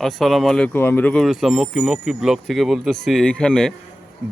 আসসালামু আলাইকুম আমি রকবুল ইসলাম মক্কি মক্কি ব্লক থেকে বলতেছি এইখানে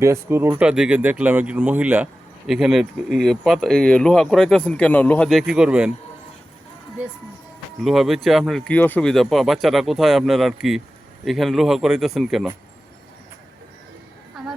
ডেস্কুর উল্টা দিকে দেখলাম একজন মহিলা এখানে পাতা লোহা করাইতেছেন কেন? লোহা দিয়ে কি করবেন? লোহা বেচে আপনার কি অসুবিধা? বাচ্চারা কোথায় আপনার আর কি? এখানে লোহা করাইতেছেন কেন? আমার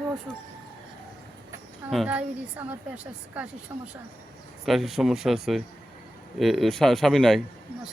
হ্যাঁ। ডায়াবেটিস আমার প্রেশার কাশির সমস্যা। কাশির সমস্যা আছে। স্বামী নাই?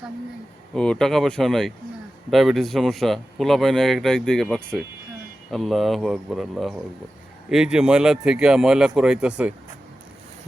স্বামী নেই। ও টাকা পয়সা নাই? না। ডায়াবেটিসের সমস্যা? পোলা পাইনা একটা একদিকে পাকছে হ্যাঁ। আল্লাহ আকবর আল্লাহ আকবর। এই যে ময়লা থেকে ময়লা করাইতেছে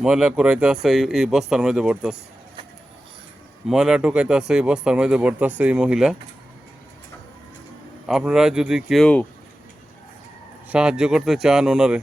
ময়লা করাইতেছে এই এই বস্তার মধ্যে ভরতাছে। ময়লা ঢুকাইতেছে এই বস্তার মধ্যে ভরতাছে এই মহিলা। আপনারা যদি কেউ সাহায্য করতে চান ওনারে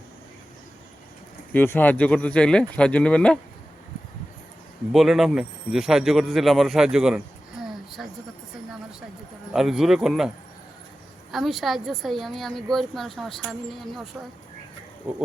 কেউ সাহায্য করতে চাইলে সাহায্য নেবেন না? বলেন আপনি যে সাহায্য করতে চাইলে আমার সাহায্য করেন। সাহায্য করতে চাই না আমার সাহায্য করুন আর জোরে কর না। আমি সাহায্য চাই আমি আমি গরিব মানুষ আমার স্বামী নেই আমি অসহায়।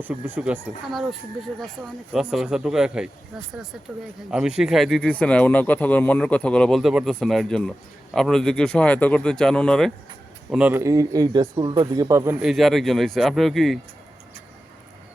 অসুখ বিসুখ আছে? আমার অসুখ বিসুখ আছে অনেক রাস্তা রাস্তা ঢুকায় খাই? রাস্তা রাস্তা টোকাই খাই। আমি শিখাই দিতেছে না ওনার কথাগুলো মনের কথাগুলো বলতে পারতেছে না এর জন্য। আপনারা যদি কেউ সহায়তা করতে চান ওনারে ওনার এই এই ডেস্কুলটার দিকে পাবেন এই যে আরেকজন এসে আপনিও কি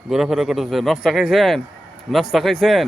ঘোরাফেরা করতেছেন? নাস্তা খাইছেন? নাস্তা খাইছেন?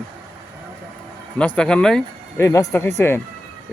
নাস্তা খান নাই? এই নাস্তা খাইছেন?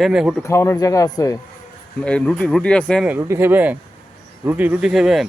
এনে হুটু খাওয়ানোর জায়গা আছে। রুটি রুটি আছে এনে রুটি খাইবেন? রুটি রুটি খাইবেন?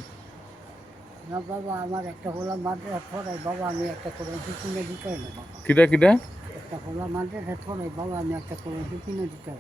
না বাবা আমার একটা হোলা মাদ্রাসা ছড়াই বাবা আমি একটা করে কিনে দিতে না বাবা। কিটা কিটা? একটা হোলা মাদ্রাসা ছড়াই বাবা আমি একটা করে কিনে দিতে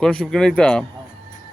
কোন শিব কিনে দিতাম?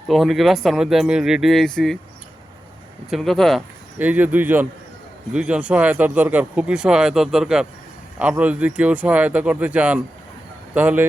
তো ওখানে কি রাস্তার মধ্যে আমি রেডি হয়েছি। বুঝছেন কথা? এই যে দুইজন দুইজন সহায়তার দরকার খুবই সহায়তার দরকার। আপনারা যদি কেউ সহায়তা করতে চান তাহলে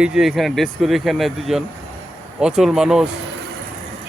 এই যে এখানে ডেস্ক করে এখানে দুজন অচল মানুষ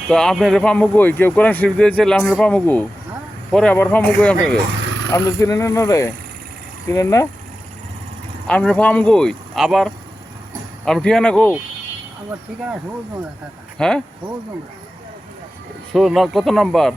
তো আপনার পামুকই কেউ কোরআন শিব দিয়েছে আপনার পামুকু? হ্যাঁ পরে আবার পামুকই আপনারে আপনি চিনেন না রে? চিনেন না? আপনার পামুকই? আবার? আপনি ঠিকানা কো হ্যাঁ? কত নাম্বার?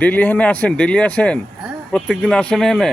ডেলি এখানে আসেন ডেলি আসেন? হ্যাঁ। প্রত্যেক দিন আসেন এখানে?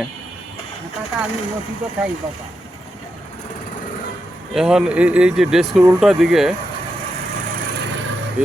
কাকা আমি নথি বাবা। এখন এই- যে ডেস্কের উল্টা দিকে,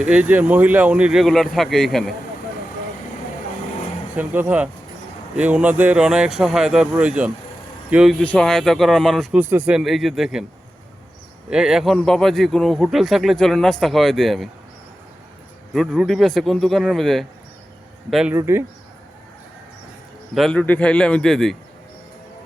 এই যে মহিলা, উনি রেগুলার থাকে এইখানে। বুঝছেন কথা? এই ওনাদের অনেক সহায়তার প্রয়োজন। কেউ যদি সহায়তা করার মানুষ খুঁজতেছেন, এই যে দেখেন। এখন বাবাজি, কোনো হোটেল থাকলে চলে নাস্তা খাওয়াই দেয় আমি। রুটি রুটি পেয়েছে কোন দোকানের মধ্যে? ডাল রুটি? ডাল রুটি খাইলে আমি দিয়ে দিই।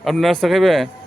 আপনি নাস্তা খাইবেন?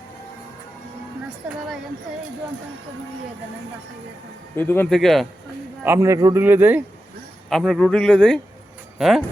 এই দোকান থেকে আপনার একটা রুটি লিয়ে দেই? আপনার একটা রুটি লিয়ে দেই? হ্যাঁ?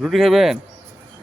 রুটি খাবেন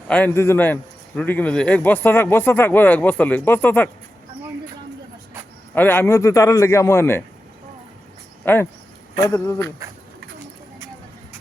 আইন দুজন আইন, রুটি কিনে দেয় এক বস্তা থাক বস্তা থাক বস্তা- লেগে বস্তা থাক। আরে, আমিও তো তার লেগে আমো এনে। আইন, তাড়াতাড়ি তাড়াতাড়ি।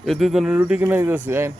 এই দুজনের রুটি কিনে দিতেছি আইন।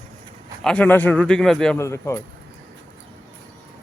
আসেন আসেন, রুটি কিনে দিই আপনাদের খাওয়াই।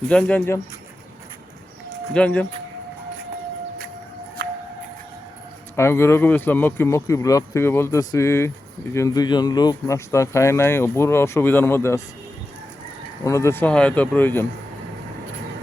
যান যান যান। যান যান। আমি রকম ইসলাম মক্কি মক্কি ব্লক থেকে বলতেছি, এই যে দুইজন লোক নাস্তা খায় নাই ও পুরো অসুবিধার মধ্যে আছে। ওনাদের সহায়তা প্রয়োজন।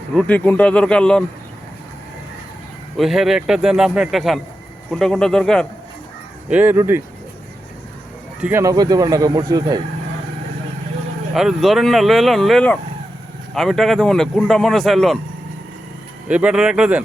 রুটি কোনটা দরকার, লন? ওই হের একটা দেন, আপনি একটা খান। কোনটা কোনটা দরকার? এই রুটি। ঠিকানা কইতে পারেন না মসজিদে থাই। আরে ধরেন না, লয়ে লন লয়ে লন। আমি টাকা দেবো না, কোনটা মনে চাই লন? এই ব্যাটার একটা দেন।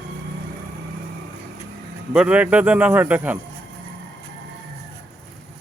ব্যাটার একটা দেন আপনি একটা খান।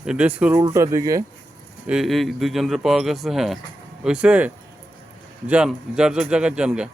এই ডেস্কের উল্টা দিকে, এই এই দুইজনের পাওয়া গেছে হ্যাঁ। ওইসে যান, যার যার জায়গায় যান গা।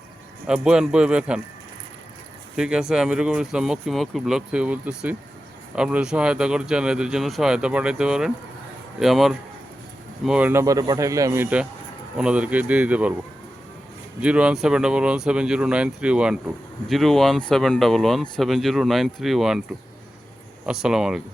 আর বয়ান বয়ে বে খান। ঠিক আছে, আমি রকম ইসলাম মক্কি মক্কি ব্লগ থেকে বলতেছি। আপনারা সহায়তা করছেন এদের জন্য সহায়তা পাঠাইতে পারেন। এ আমার মোবাইল নাম্বারে পাঠাইলে আমি এটা ওনাদেরকে দিয়ে দিতে পারব। Zero one seven double one seven zero nine three one two zero one seven double one seven zero nine three one two আসসালামু আলাইকুম